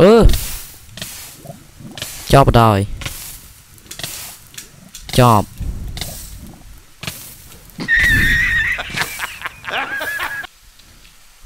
អឺចប់ដល់ចប់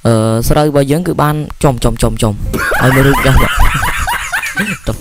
អឺស្រូវរបស់យើងគឺបានចំចំចំចំឲ្យមើលរូបចាស់ទៅ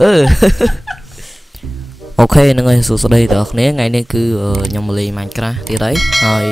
អឺអូខេហ្នឹងហើយសួស្តីដល់អ្នកគ្នាថ្ងៃនេះគឺខ្ញុំមកលេង Minecraft ទៀតហើយហើយ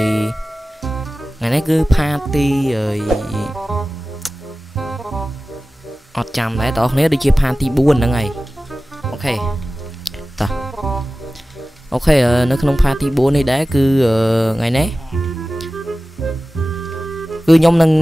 ថ្ងៃនេះគឺ party អើយ អត់ចាំដែរបងប្អូនដូចជា party 4ហ្នឹងហើយអូខេតោះអូខេនៅក្នុង party 4នេះដែរគឺថ្ងៃនេះគឺខ្ញុំនឹង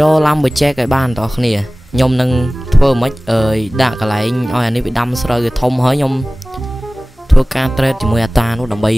រឡាំបច្ចេកឲ្យបានបងប្អូនខ្ញុំនឹងធ្វើមិនអើយដាក់កន្លែងឲ្យអានេះវាដាំស្រូវវាធំហើយខ្ញុំធ្វើការ trade ជាមួយអាតានោះដើម្បី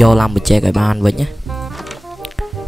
យកឡាំបច្ចេកឲ្យបានវិញណា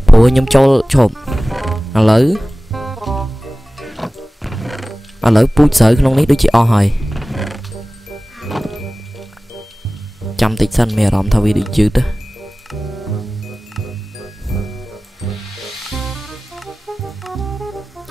ព្រោះខ្ញុំចូលជប់ឥឡូវ ឥឡូវពូជស្រូវក្នុងនេះដូចជាអស់ហើយចាំតិចសិនមានអារម្មណ៍ថាវាដូចយឺត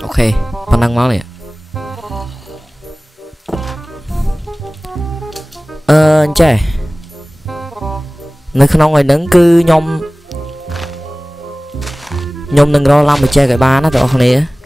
អូខេប៉ុណ្ណឹងមកនេះអឺអញ្ចេះនៅក្នុងឯហ្នឹងគឺខ្ញុំខ្ញុំនឹងរកឡាំបច្ចេកឲ្យបានណាបងប្អូន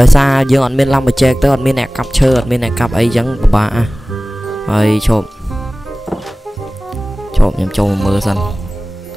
ដោយសារយើងអត់មានឡាំបច្ចេកទៅអត់មានអ្នកកាប់ឈើអត់មានអ្នកកាប់អីចឹងពិបាកអាហើយឈប់ឈប់ខ្ញុំចូលមើលសិន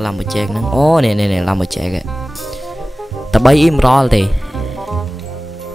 ឡាំបច្ចេកហ្នឹងអូនេះនេះឡាំបច្ចេកតែ3អ៊ីមរ៉លទេ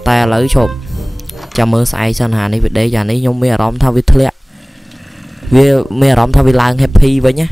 តែឥឡូវឈប់ចាំមើលស្អែកសិនហានេះវីដេយ៉ាងនេះខ្ញុំមានអារម្មណ៍ថាវាធ្លាក់វាមានអារម្មណ៍ថាវាឡើង happy វិញណា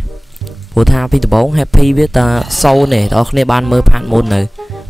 ព្រោះថាពីដំបូង happy វាតែ0ទេបងប្អូនបានមើលផាត់មុននៅ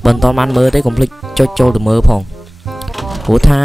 បើមិនតបានមើលទេកុំភ្លេចចុចចូលទៅមើលផង ព្រោះថា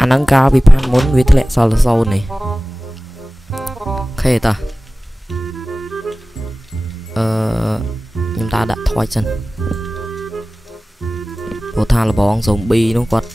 អាហ្នឹងកាលពីផាត់មុនវាធ្លាក់សល់សូននេះអូខេតាអឺខ្ញុំតាដាក់ថយសិនព្រោះថាលបងសូប៊ីនោះគាត់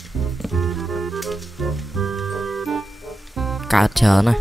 កើតច្រើនណា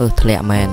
អឺធ្លាក់មែន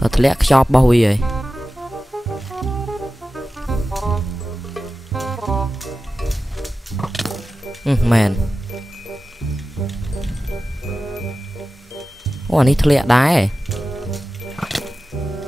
តើធ្លាក់ខ្ចប់របស់វាហី មែនអូអានេះធ្លាក់ដែរ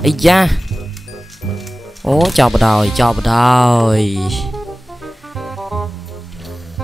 អីយ៉ាអូចប់បដ ாய் ចប់បដ ாய்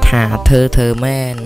ថាធ្វើធ្វើមែន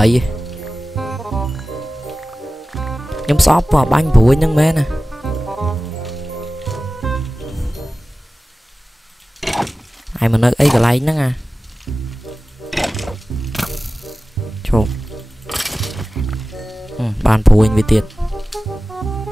ភ័យខ្ញុំស្អប់បើបាញ់ព្រួយហ្នឹងមែនណាហើយមកនៅអីកន្លែងហ្នឹងអាជប់បានព្រួយវាទៀត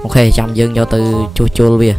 អូខេចាំយើងយកទៅជួសជុលវា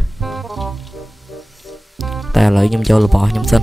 តែឥឡូវខ្ញុំចូលរបស់ខ្ញុំសិន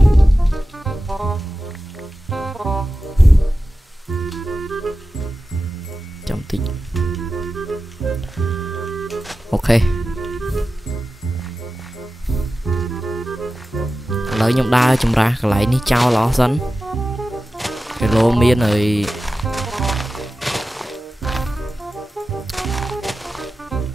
អូខេឥឡូវខ្ញុំដើរចម្រាស់កន្លែងនេះចោលអស់សិនគីឡូមានហើយ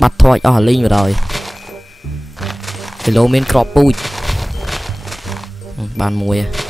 បាត់ថយអស់លីងបណ្ដោយគីឡូមានក្របពូជបានមួយហ៎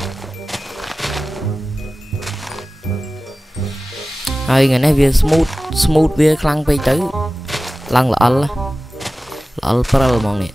ហើយថ្ងៃនេះវា smooth smooth វាខ្លាំងពេកទៅឡើងល្អិលល្អិលព្រិលហ្មងនេះ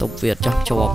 ទុបវាចោះជាប់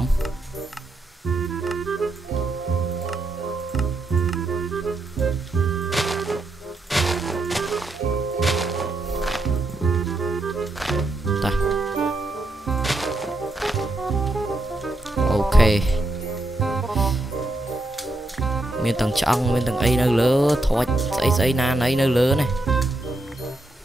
ទាំងឆ្អឹងមានទាំងអីនៅលើត្រាច់ស្អីស្អីណាណីនៅលើនេះ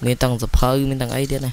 មានទាំងសភៅមានទាំងអីទៀតណា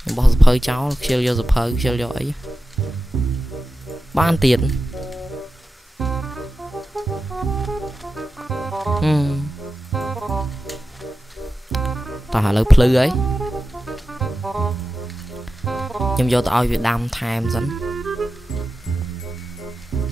ខ្ញុំបោះសភៅចោលខ្ជិលយកសភៅខ្ជិលយកអីបានទៀតហឹមតោះឥឡូវភ្លឺហើយខ្ញុំយកទៅឲ្យវាដាំថែមសិន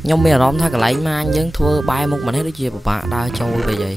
ខ្ញុំមានអារម្មណ៍ថាកន្លែងម៉ាញយើងធ្វើបែរមុខមកនេះដូចជាពិបាកដើរចូលទៅយាយ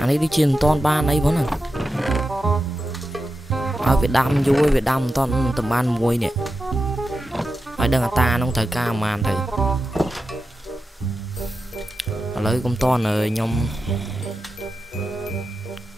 អានេះដូចជាមិនតាន់បានអីបងណាឲ្យវាដាំយូរវាដាំមិនតាន់តំបានមួយនេះឲ្យដឹងអាតានោះត្រូវការប្រហែលទៅឥឡូវកុំតន់ខ្ញុំ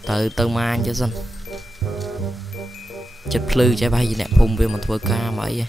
ទៅទៅម៉ាញទៅសិន ចិត្តភ្លឺចេះប្រហែលជាអ្នកភូមិវាមិនធ្វើការមកអីឥ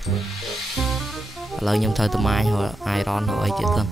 ឡូវខ្ញុំត្រូវទៅម៉ាញរក iron រកអីទៀតសិន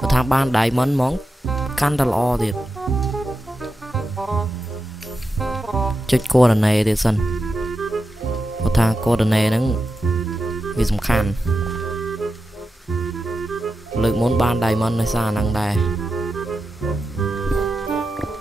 បើថាបាន diamond ហ្មងកាន់តែល្អទៀតចុច coordinate ទៀតសិនបើថា coordinate ហ្នឹងវាសំខាន់លើកមុនបាន diamond នៅសារហ្នឹងដែរ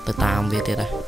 ទៅតាមវាទៀតដែរ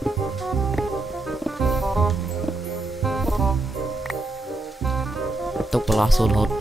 ទុកប្រឡោះសូនរត់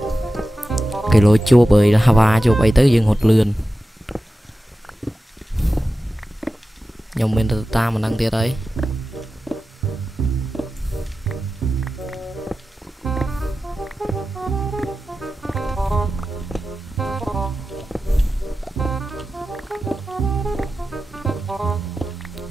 គីឡូជួបអើយហាវ៉ាជួបអីទៅយើងរត់លឿនខ្ញុំមានទៅតាមអាហ្នឹងទៀតហើយ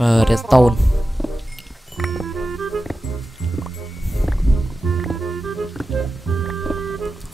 អឺ redstone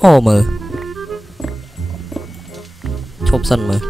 អូមើលឈប់សិនមើល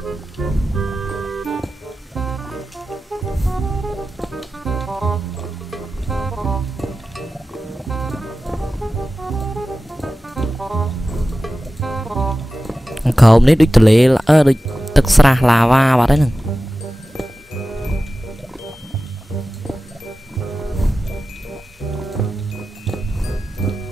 ក្រោមនេះដូចទលេអឺដូចទឹកស្រះឡាវ៉ាបាត់ហើយហ្នឹង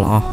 លអស់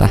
តា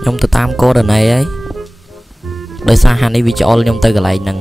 ខ្ញុំទៅតាមកូដណេហើយដោយសារហានេះវាច្អល់ខ្ញុំទៅកន្លែងហ្នឹង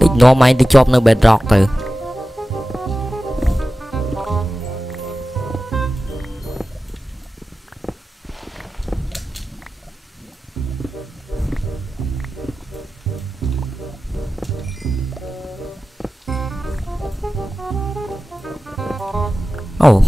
ពេកនាំឯងទៅជាប់នៅ bedrock ទៅ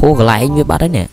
អូហូកន្លែងវាបាត់ហើយនេះ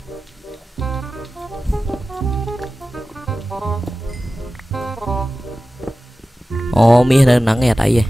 អូមាសនៅហ្នឹងឯអត់អីទេ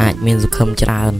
អាចមានសង្ឃឹមច្រើន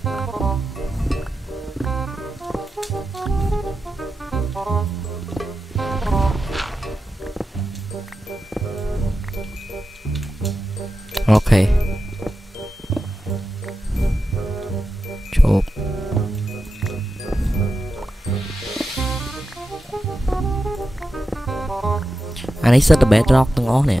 អានេះសិតតែ bedrock ទាំងអស់នេះ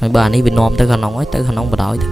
ហើយបើអានេះវានាំទៅខាងក្នុងហើយទៅខាងក្នុងបដ ாய் ទៅ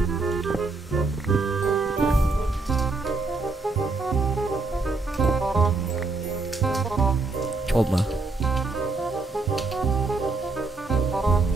ឈប់មើល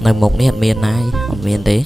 នៅមុខនេះអត់មានណាយអត់ មានទេ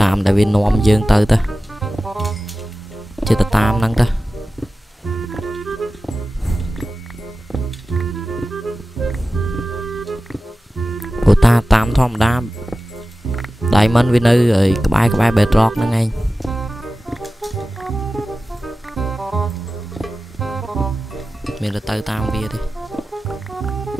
តាមដែលវានាំយើងទៅទៅចេះទៅតាមហ្នឹងទៅព្រោះតាតាមធម្មតា Diamond វានៅឯក្បែរក្បែរ bedrock ហ្នឹង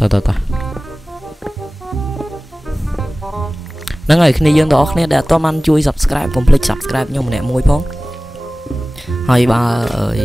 ទៅទៅទៅហ្នឹងហើយគ្នាយើងទាំងអស់គ្នាដែលអត់ទាន់បានជួយ subscribe កុំភ្លេច subscribe ខ្ញុំម្នាក់មួយផងហើយបើអើយ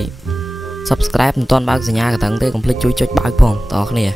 subscribe មិនទាន់បើកសញ្ញាកណ្ដឹងទេកុំភ្លេចជួយចុចបើកផងបងប្អូនគ្នា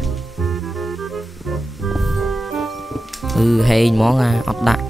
គឺហេងហ្មងអាអត់ដាក់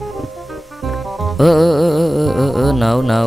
អឺអឺអឺអឺអឺអឺអឺ no no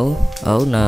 oh no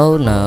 oh no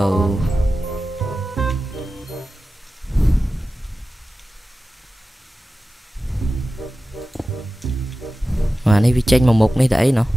អានេះវាចេញមកមុខនេះទៅអីណោះ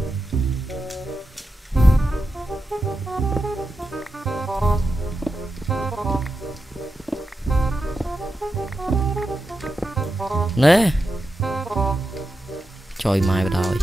ណែចយម៉ែបដ ாய்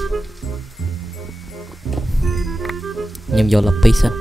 ខ្ញុំយកលពីសិន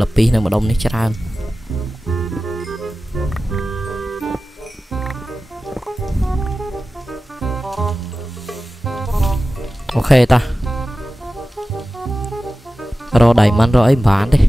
លពីនៅម្ដុំនេះច្រើន អូខេតារកដៃមិនរកអីមិនបានទេ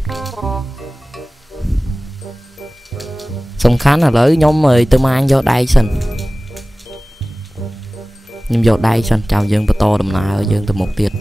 សំខាន់ឥឡូវខ្ញុំទៅម៉ាញយកដៃសិនខ្ញុំយកដៃសិនចាំយើងបន្តដំណើរយើងទៅមុខទៀត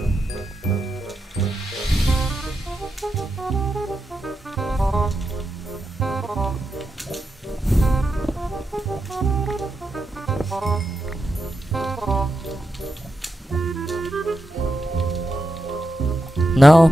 No.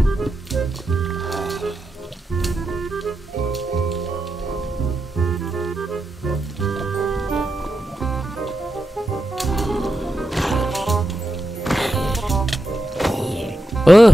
Ừ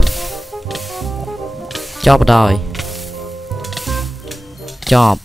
Chop rồi Chop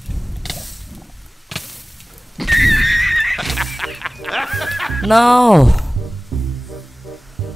ណូ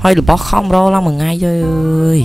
ហើយរបស់ខំរឡើងមួ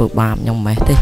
ធ្វើបាបខ្ញុំម៉េះទេ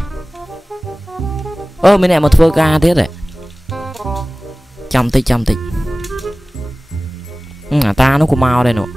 អឺមានអ្នកមកធ្វើការទៀតហ៎ចាំតិចចាំតិចអាតានោះក៏មកដែរនោះ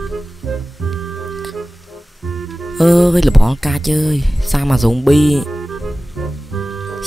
អើយលបងកាចអើយសាមកហ្សូមប៊ី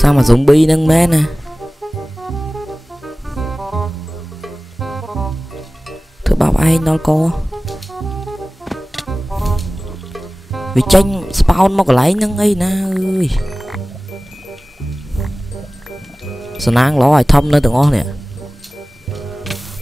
សាមកហ្សូមប៊ីហ្នឹងមែនណាធ្វើបាបឯងដល់ក វាចេញស្ប៉ោនមកកន្លែងហ្នឹងអីណាអើយសណាងល្អឲ្យធំនៅទាំងអស់នេះ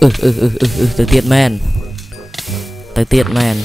អឺអឺអឺអឺទៅទៀតមែនទៅទៀតមែន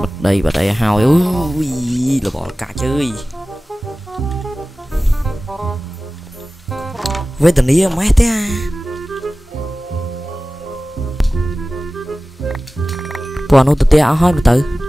បាត់ដីបាត់អីហើយអូយរបល់កាច់អើយវេទនាម៉េះទេអា ព្រោះនោះទៅផ្ទះអស់ហើយមើលទៅ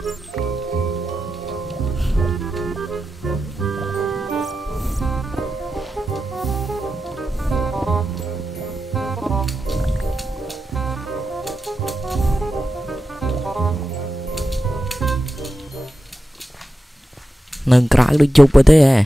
នៅក្រៅដូចជប់ទៅទេហ៎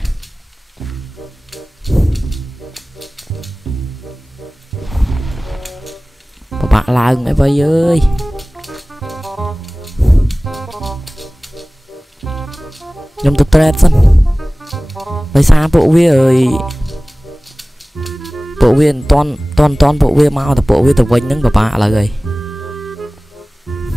បបាក់ឡើងអីវ៉ៃអើយ ខ្ញុំទៅត្រេតសិនដោយសារពួកវាអើយពួកវាមិនតន់តន់តន់ពួកវាមកតែពួកវាទៅវិញហ្នឹងពិបាកឥឡូវហើយ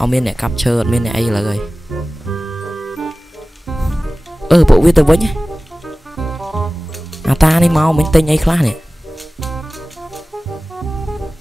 អត់មានអ្នកកាប់ឈើអត់មានអ្នកអីឥឡូវហើយអឺពួកវាទៅវិញអាតានេះមកមិញទិញអីខ្លះនេះ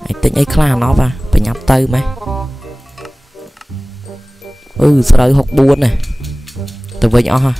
ឯងទិញអីខ្លះណប់អាបញ្ញាប់ទៅម៉េះ អឺស្រូវ64ណាទៅវិញអស់ហ่ะ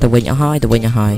ទៅវិញអស់ហើយទៅវិញអស់ហើយ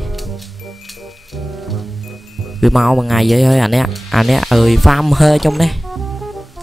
វាមកមួយថ្ងៃហើយហើយអានេះអានេះអើយ farm ហើខ្ញុំនេះ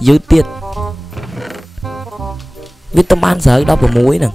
យឺតទៀតវាទៅបានស្រូវ16ហ្នឹង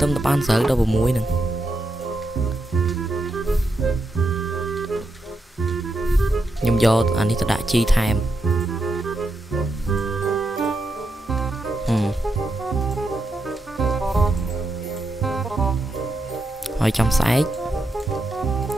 ទៅទៅបានស្រូវ16ហ្នឹង យកអានេះទៅដាក់ជីថែមហើយចាំស្អែក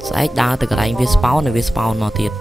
ស្អែកដើរទៅកន្លែងវាស្ប៉ោនហើយវាស្ប៉ោនមកទៀតឥ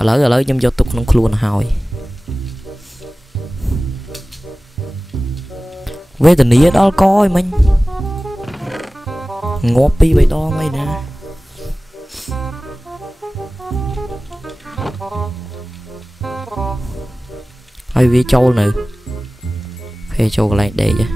ឥឡូវឥឡូវខ្ញុំយកទុកក្នុងខ្លួនហើយវេទនាដល់កឲ្យមិញងាប់ពីរបីដងអីណា ហើយវាចូលនៅគេចូលកន្លែងដេកហ៎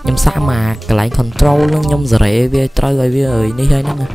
ខ្ញុំសាកមកកន្លែង control ហ្នឹងខ្ញុំសេរីវាត្រូវឲ្យវាអើយនេះហើយហ្នឹងណា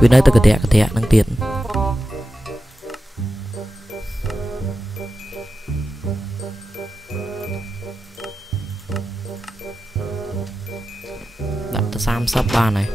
វានៅតែកតាក់កតាក់ហ្នឹងទៀតដា 30បានហើយ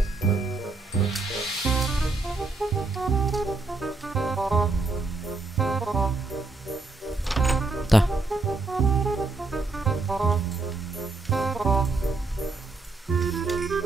តោះ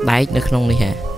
ដែកនៅក្នុងនេះហ៎ហើ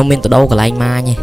ខ្ញុំមានទៅដោកន្លែងម៉ាញទេ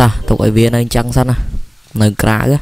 តោះទុកឲ្យវានៅអញ្ចឹងសិនណានៅក្រៅហ៎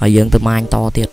ហើយយើងទៅម៉ាញតទៀត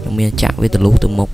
ខ្ញុំមានចាក់វាទៅលុះទៅមុខ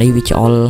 នេះវាឆ្អល់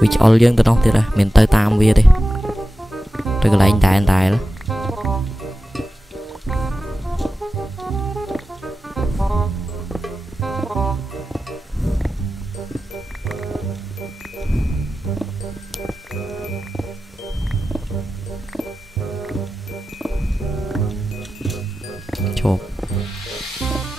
វាឆ្អល់យើងទៅនោះទៀតហ៎មានទៅតាមវាទេទៅកន្លែងតែនតែលជោ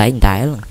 ទៅកន្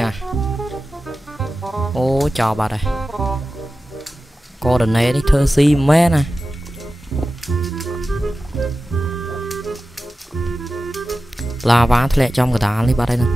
យ៉ាអូចោលបាត់ហើយកូដឺណេនេះធ្វើស៊ីមែនណាឡាវ៉ាធ្លាក់ចំកដាលនេះបាត់ហើយហ្នឹង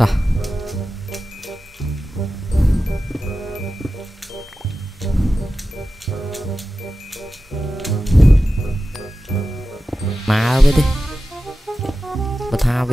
តោះ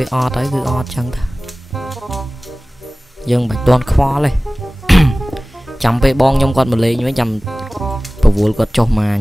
វាអត់ហើយគឺអត់ចឹងតាយើងមិនបាច់តន់ខ្វល់ទេចាំពេលបងខ្ញុំគាត់មកលេងវិញចាំពវល់គាត់ចុះម៉ាញ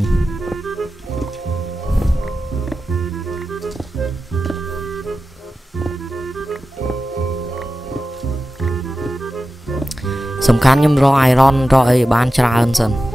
សំខាន់ខ្ញុំរក iron រកអីឲ្យបានច្រើនសិន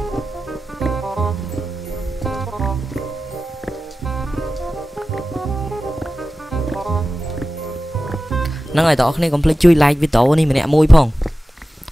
ហ្នឹងហើយតើអ្នកគ្នាកុំភ្លេចជួយ like វីដេអូនេះម្នាក់មួយផង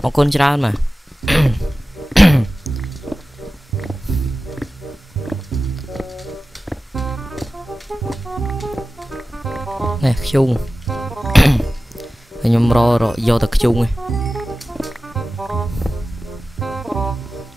អរគុណច្រើនបាទនេះខ្ជុងខ្ញុំរករកយកតែខ្ជុងឯង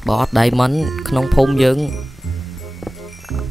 បើអត់ diamond ក្នុងភូមិយើង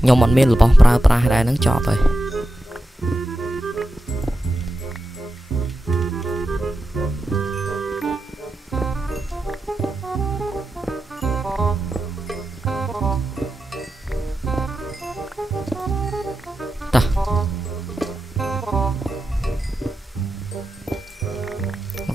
ខ្ញុំអត់មានរបស់ប្រើប្រាស់ដែរហ្នឹងចប់ហើយ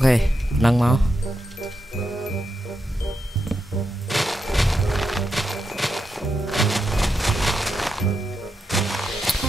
ខេហ្នឹងមក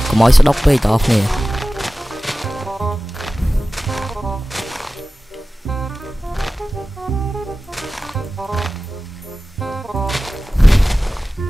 កុំឲ្យស្ដុកពេកតអស់គ្នា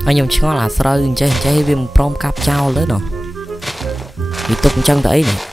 ហើយខ្ញុំឆ្ងល់អាស្រូវអញ្ចេះអញ្ចេះវាមិនព្រមកាប់ចោលទៅណោះវាទុកអញ្ចឹងទៅអីនេះ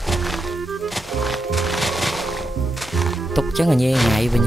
ចឹងអញឯងថ្ងៃវិញ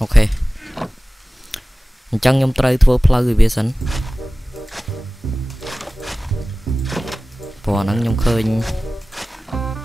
អូខេអញ្ចឹងខ្ញុំត្រូវធ្វើផ្លូវឲ្យវាសិនព្រោះអាហ្នឹងខ្ញុំឃើញ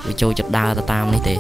វាចូលចិត្តដើរទៅតាមនេះទេ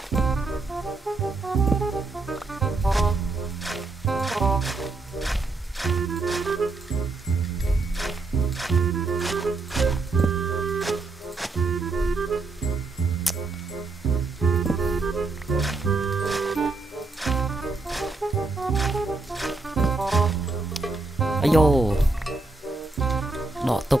ដកទុក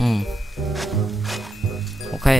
ហឹមអូខេ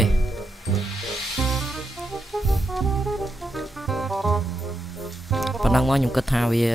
ប៉ុណ្ណឹងមកខ្ញុំគិតថាវា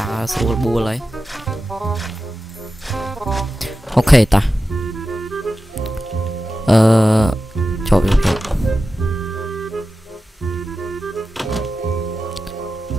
ដើរស្រួលបួលហើយអូខេតា អឺចប់យកទៅ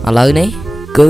ឥឡូវនេះគឺ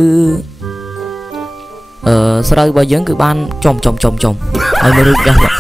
អឺស្រូវរបស់យើងគឺបានចំចំចំចំហើយមើលរូបចាស់មក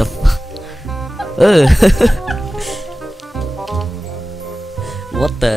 ទៅអឺ what the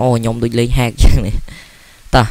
អូខ្ញុំដូចលេង hack ចឹងនេះតា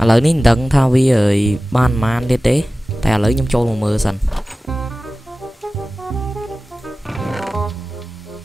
ឥឡូវនេះមិនដឹងថាវាអើយបានប៉ុន្មានទៀតទេតែឥឡូវខ្ញុំចូលមកមើលសិន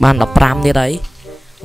បាន15ទៀតហើយ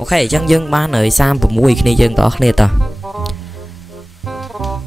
អូខេអញ្ចឹងយើងបានហើយ36គ្នាយើងទាំងអស់គ្នាតោះ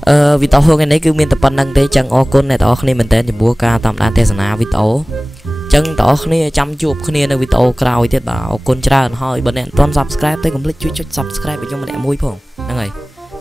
អឺវីដេអូថ្ងៃនេះគឺមានតែប៉ុណ្្នឹងទេអញ្ចឹងអរគុណអ្នកទាំងអស់គ្នាមែនទែនចំពោះការតាមដានទេសនាវីដេអូអញ្ចឹងទាំងអស់គ្នាចាំជួបគ្នានៅវីដេអូក្រោយទៀតបាទអរគុណច្រើនហើយបើអ្នកមិនទាន់ Subscribe ទេកុំភ្លេចជួយចុច Subscribe ឲ្យខ្ញុំម្នាក់មួយផងហ្នឹងហើយ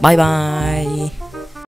បាយបាយ